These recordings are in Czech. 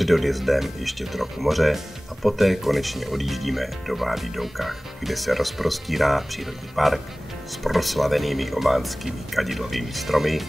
před odjezdem ještě trochu moře a poté konečně odjíždíme do Vádí Doukách, kde se rozprostírá přírodní park s proslavenými ománskými kadidlovými stromy,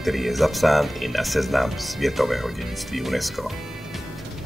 který je zapsán i na seznam světového dědictví UNESCO.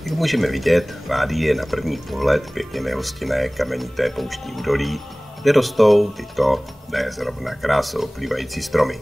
Jak můžeme vidět, Vádí je na první pohled pěkně nehostinné kamenité pouštní údolí, kde rostou tyto ne zrovna krásou plývající stromy.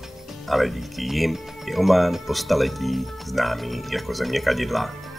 Ale díky jim je Omán po staletí známý jako země kadidla.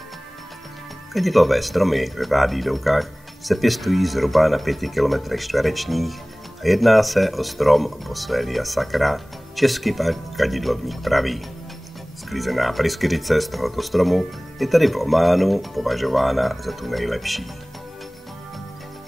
Kadidlové stromy ve Vádí Doukách se pěstují zhruba na 5 km čtverečních a jedná se o strom Boswellia sacra, česky pak kadidlovník pravý. Sklizená pryskyřice z tohoto stromu je tady v Ománu považována za tu nejlepší.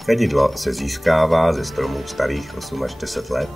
Kadidlo se získává ze stromů starých 8 až 10 let,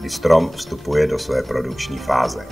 kdy strom vstupuje do své produkční fáze.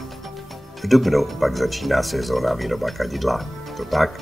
V dubnu pak začíná sezóna výroba kadidla. To tak,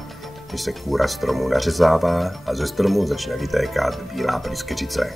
že se kůra stromu nařezává a ze stromu začne vytékat bílá pryskyřice.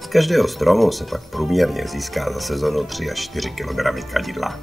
Z každého stromu se pak průměrně získá za sezonu 3 až 4 kg kadidla.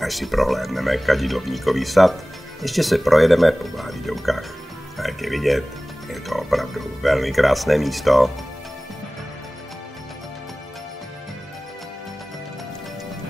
Až si prohlédneme kadidlovníkový sad, ještě se projedeme po Doukách. A jak je vidět, je to opravdu velmi krásné místo.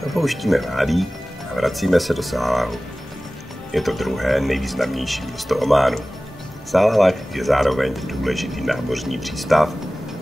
Opouštíme Vádí a vracíme se do Sálahu. Je to druhé nejvýznamnější město Ománu. Sálah je zároveň důležitý námořní přístav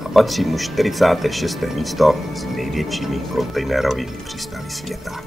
a patří mu 46. místo s největšími kontejnerovými přístavy světa.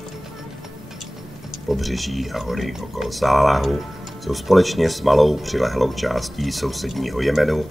Pobřeží a hory okolo Sálahu jsou společně s malou přilehlou částí sousedního Jemenu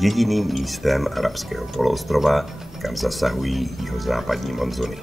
jediným místem arabského poloostrova, kam zasahují jihozápadní monzuny.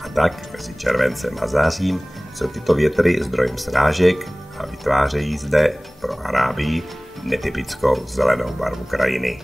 A tak mezi červencem a zářím jsou tyto větry zdrojem srážek a vytvářejí zde pro Arábii netypickou zelenou barvu krajiny.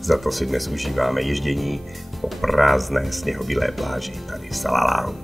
Za to si dnes užíváme ježdění po prázdné sněhobílé pláži tady v Salaláhu.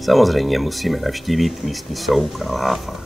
Samozřejmě musíme navštívit místní souk Al-Háfa.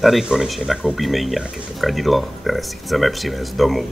Tady konečně nakoupíme i nějaké to kadidlo, které si chceme přivést domů.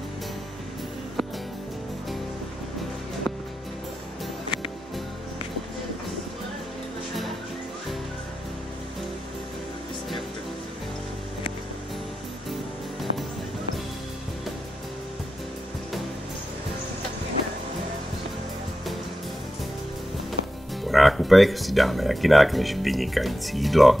Nákupech si dáme jak jinak než vynikající jídlo.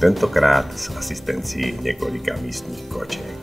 Tentokrát s asistencí několika místních koček.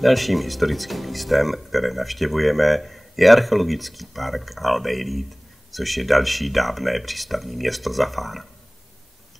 Dalším historickým místem, které navštěvujeme, je archeologický park al což je další dávné přístavní město Zafar.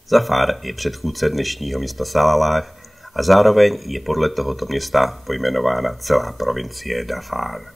Zafar je předchůdce dnešního města Salalách a zároveň je podle tohoto města pojmenována celá provincie Dafar.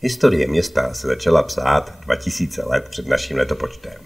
Historie města se začala psát 2000 let před naším letopočtem.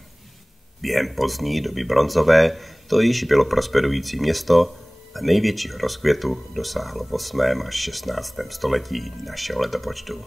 Během pozdní doby bronzové to již bylo prosperující město a největšího rozkvětu dosáhlo v 8. až 16. století našeho letopočtu.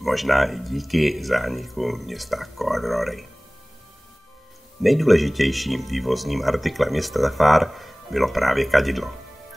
Možná i díky zániku města Korrory. Nejdůležitějším vývozním artiklem města Zafar bylo právě kadidlo.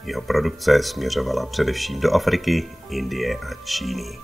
Jeho produkce směřovala především do Afriky, Indie a Číny.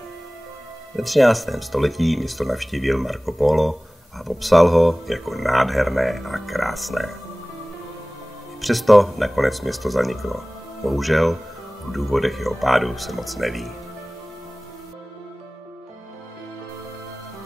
Ve 13. století město navštívil Marco Polo a popsal ho jako nádherné a krásné. I přesto nakonec město zaniklo. Bohužel o důvodech jeho pádu se moc neví.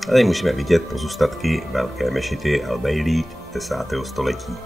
Tady můžeme vidět pozůstatky velké mešity El Beilít 10. století.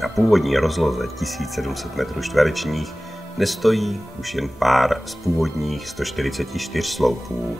Na původní rozloze 1700 metrů čtverečních nestojí už jen pár z původních 144 sloupů.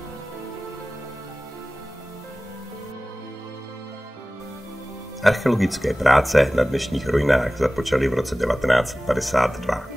Archeologické práce na dnešních ruinách započaly v roce 1952.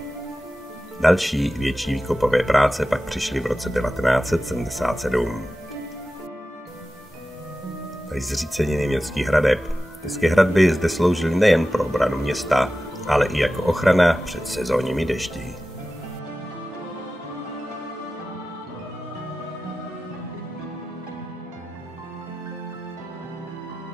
Další větší výkopové práce pak přišly v roce 1977. Tady zříceniny městských hradeb Tyské hradby zde sloužily nejen pro obranu města, ale i jako ochrana před sezónními dešti.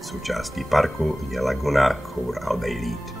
Součástí parku je laguna Khor Al Beilit.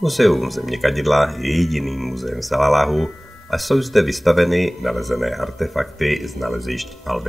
Muzeum země kadidla je jediným muzeem Salalahu a jsou zde vystaveny nalezené artefakty z nalezišť al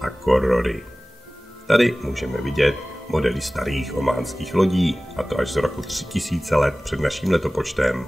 a Korrory. Tady můžeme vidět modely starých ománských lodí, a to až z roku 3000 let před naším letopočtem.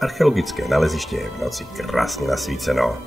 Archeologické naleziště je v noci krásně nasvíceno.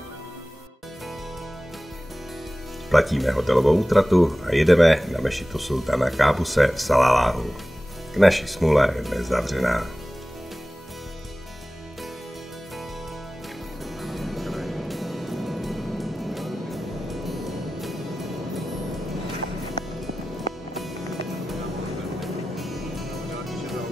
Platíme hotelovou útratu a jedeme na mešitu sultana Kábuse v Salaláhu. K naší smule je zavřená.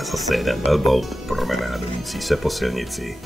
A zase jeden velbloud promenádující se po silnici.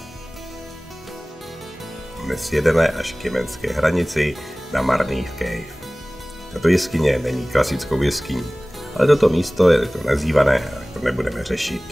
Dnes jedeme až k jemenské hranici na Marných Cave. Tato jeskyně není klasickou jeskyní, ale toto místo je to nazývané a to nebudeme řešit.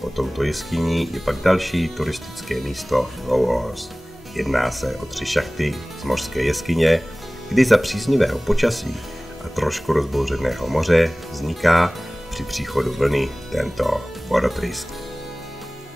Po touto jeskyní je pak další turistické místo Low Horse. Jedná se o tři šachty z mořské jeskyně, kdy za příznivého počasí a trošku rozbouřeného moře vzniká při příchodu vlny tento vodotrysk.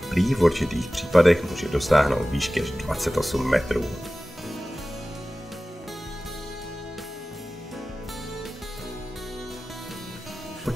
Prý v určitých případech může dosáhnout výšky až 28 metrů.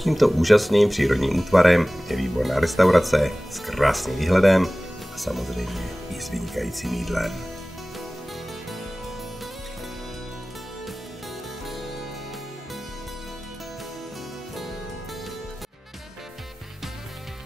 Tímto úžasným přírodním útvarem je výborná restaurace s krásným výhledem a samozřejmě i s vynikajícím jídlem.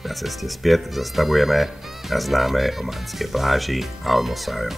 Na cestě zpět zastavujeme na známé ománské pláži Almosajo.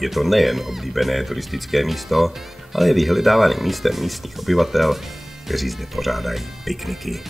Je to nejen oblíbené turistické místo, ale je vyhledávaným místem místních obyvatel kteří zde pořádají pikniky.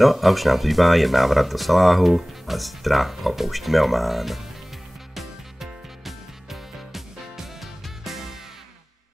No a už nám zbývá jen návrat do Saláhu a zítra opouštíme Omán.